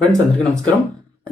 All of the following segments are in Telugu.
ఫ్రెండ్స్ అందరికీ నమస్కారం.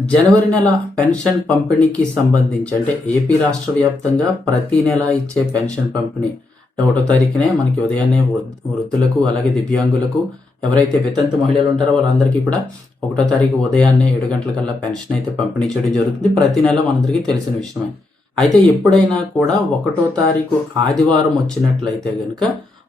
జనవరి నెల పెన్షన్ పంపిణీకి సంబంధించి అంటే ఏపీ రాష్ట్ర వ్యాప్తంగా ప్రతి నెల ఇచ్చే పెన్షన్ పంపిణీ అంటే ఒకటో తారీఖునే మనకి ఉదయాన్నే వృ- వృద్ధులకు అలాగే దివ్యాంగులకు ఎవరైతే వితంత మహిళలు ఉంటారో వాళ్ళందరికీ కూడా ఒకటో తారీఖు ఉదయాన్నే ఏడు గంటలకల్లా పెన్షన్ అయితే పంపిణీ చేయడం జరుగుతుంది. ప్రతి నెల మనందరికీ తెలిసిన విషయమే. అయితే ఎప్పుడైనా కూడా ఒకటో తారీఖు ఆదివారం వచ్చినట్లయితే కనుక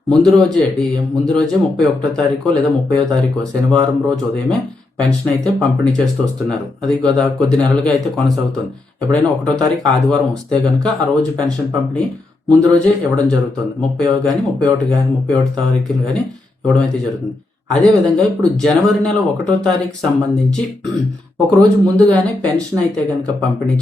ముందు రోజే డి- ముందు రోజే ముప్పై ఒకటో తారీఖు లేదా ముప్పై తారీఖు శనివారం రోజు ఉదయమే పెన్షన్ అయితే పంపిణీ చేస్తూ వస్తున్నారు. అది గత కొద్ది నెలలుగా అయితే కొనసాగుతుంది. ఎప్పుడైనా ఒకటో తారీఖు ఆదివారం వస్తే కనుక ఆ రోజు పెన్షన్ పంపిణీ ముందు రోజే ఇవ్వడం జరుగుతుంది. ముప్పై కానీ ముప్పై ఒకటి కానీ ముప్పై ఒకటి తారీఖులు కానీ ఇవ్వడం అయితే జరుగుతుంది. అదే విధంగా ఇప్పుడు జనవరి నెల ఒకటో తారీఖు సంబంధించి ఒకరోజు ముందుగానే పెన్షన్ అయితే కనుక పంపిణీ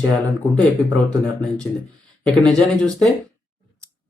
చేయాలనుకుంటూ ఏపీ ప్రభుత్వం నిర్ణయించింది. ఇక్కడ నిజాన్ని చూస్తే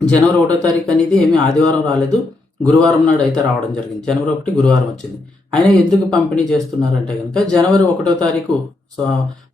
జనవరి ఒకటో తారీఖు అనేది ఏమీ ఆదివారం రాలేదు. గురువారం నాడు అయితే రావడం జరిగింది. జనవరి ఒకటి గురువారం వచ్చింది. ఆయన ఎందుకు పంపిణీ చేస్తున్నారంటే కనుక జనవరి ఒకటో తారీఖు సో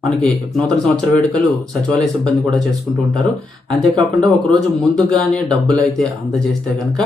మనకి నూతన సంవత్సర వేడుకలు సచివాలయ సిబ్బంది కూడా చేసుకుంటూ ఉంటారు. అంతేకాకుండా ఒకరోజు ముందుగానే డబ్బులు అయితే అందజేస్తే కనుక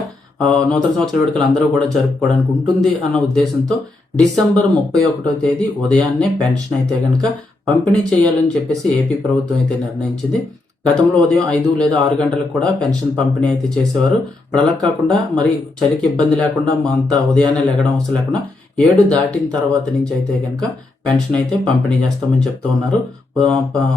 నూతన సంవత్సర వేడుకలు అందరూ కూడా జరుపుకోవడానికి ఉంటుంది అన్న ఉద్దేశంతో డిసెంబర్ ముప్పై ఒకటో తేదీ ఉదయాన్నే పెన్షన్ అయితే కనుక పంపిణీ చేయాలని చెప్పేసి ఏపీ ప్రభుత్వం అయితే నిర్ణయించింది. గతంలో ఉదయం ఐదు లేదా ఆరు గంటలకు కూడా పెన్షన్ పంపిణీ అయితే చేసేవారు. ఇప్పుడు అలా కాకుండా మరి చలికి ఇబ్బంది లేకుండా మా ఉదయాన్నే లెగడం అవసరం లేకుండా ఏడు దాటిన తర్వాత నుంచి అయితే కనుక పెన్షన్ అయితే పంపిణీ చేస్తామని చెప్తూ ఉన్నారు.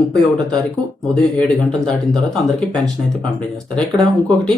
ముప్పై ఒకటో తారీఖు ఉదయం ఏడు గంటలు దాటిన తర్వాత అందరికీ పెన్షన్ అయితే పంపిణీ చేస్తారు. ఇక్కడ ఇంకొకటి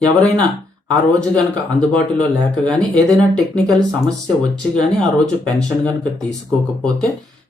ఎవరైనా ఆ రోజు కనుక అందుబాటులో లేక కానీ ఏదైనా టెక్నికల్ సమస్య వచ్చి కానీ ఆ రోజు పెన్షన్ కనుక తీసుకోకపోతే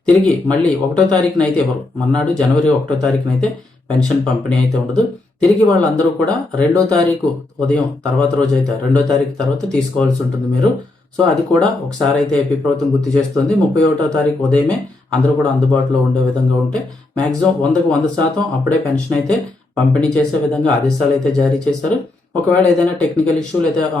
తిరిగి మళ్ళీ ఒకటో తారీఖున అయితే ఇవ్వరు మన్నాడు జనవరి ఒకటో తారీఖున అయితే పెన్షన్ పంపిణీ అయితే ఉండదు. తిరిగి వాళ్ళందరూ కూడా రెండో తారీఖు ఉదయం తర్వాత రోజు అయితే రెండో తారీఖు తర్వాత తీసుకోవాల్సి ఉంటుంది మీరు. సో అది కూడా ఒకసారి అయితే ఏపీ ప్రభుత్వం గుర్తు చేస్తుంది. ముప్పై ఒకటో తారీఖు ఉదయమే అందరూ కూడా అందుబాటులో ఉండే విధంగా ఉంటే మ్యాక్సిమం వందకు వంద శాతం అప్పుడే పెన్షన్ అయితే పంపిణీ చేసే విధంగా ఆదేశాలు అయితే జారీ చేశారు. ఒకవేళ ఏదైనా టెక్నికల్ ఇష్యూ లేదా ఆ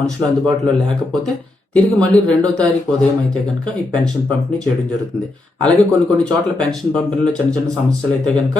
మనుషులు అందుబాటులో లేకపోతే తిరిగి మళ్ళీ రెండో తారీఖు ఉదయం అయితే కనుక ఈ పెన్షన్ పంపిణీ చేయడం జరుగుతుంది. అలాగే కొన్ని కొన్ని చోట్ల పెన్షన్ పంపిణీలో చిన్న చిన్న సమస్యలు అయితే కనుక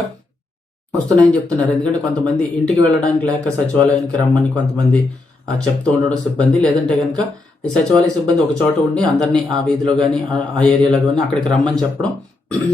వస్తున్నాయని చెప్తున్నారు. ఎందుకంటే కొంతమంది ఇంటికి వెళ్ళడానికి లేక సచివాలయానికి రమ్మని కొంతమంది చెప్తూ ఉండడం సిబ్బంది. లేదంటే కనుక ఈ సచివాలయ సిబ్బంది ఒక చోట ఉండి అందరినీ ఆ వీధిలో కానీ ఆ ఏరియాలో కానీ అక్కడికి రమ్మని చెప్పడం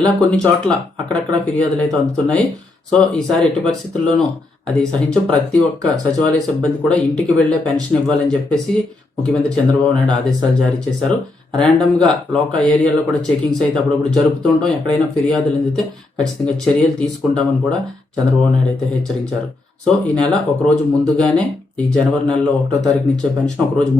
ఇలా కొన్ని చోట్ల అక్కడక్కడ ఫిర్యాదులు అయితే అందుతున్నాయి. సో ఈసారి ఎట్టి పరిస్థితుల్లోనూ అది సహించు ప్రతి ఒక్క సచివాలయ సిబ్బంది కూడా ఇంటికి వెళ్ళే పెన్షన్ ఇవ్వాలని చెప్పేసి ముఖ్యమంత్రి చంద్రబాబు నాయుడు ఆదేశాలు జారీ చేశారు. ర్యాండమ్గా లోక ఏరియాలో కూడా చెకింగ్స్ అయితే అప్పుడప్పుడు జరుపుతూ ఉంటాం. ఎక్కడైనా ఫిర్యాదులు అందితే ఖచ్చితంగా చర్యలు తీసుకుంటామని కూడా చంద్రబాబు నాయుడు అయితే హెచ్చరించారు. సో ఈ నెల ఒక రోజు ముందుగానే ఈ జనవరి నెలలో ఒకటో తారీఖు ఇచ్చే పెన్షన్ ఒక రోజు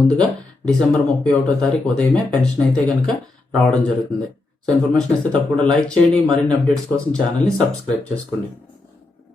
ముందుగా డిసెంబర్ ముప్పై ఒకటో తారీఖు ఉదయమే పెన్షన్ అయితే కనుక రావడం జరుగుతుంది. సో ఇన్ఫర్మేషన్ ఇస్తే తప్పకుండా లైక్ చేయండి. మరిన్ని అప్డేట్స్ కోసం ఛానల్ని సబ్స్క్రైబ్ చేసుకోండి.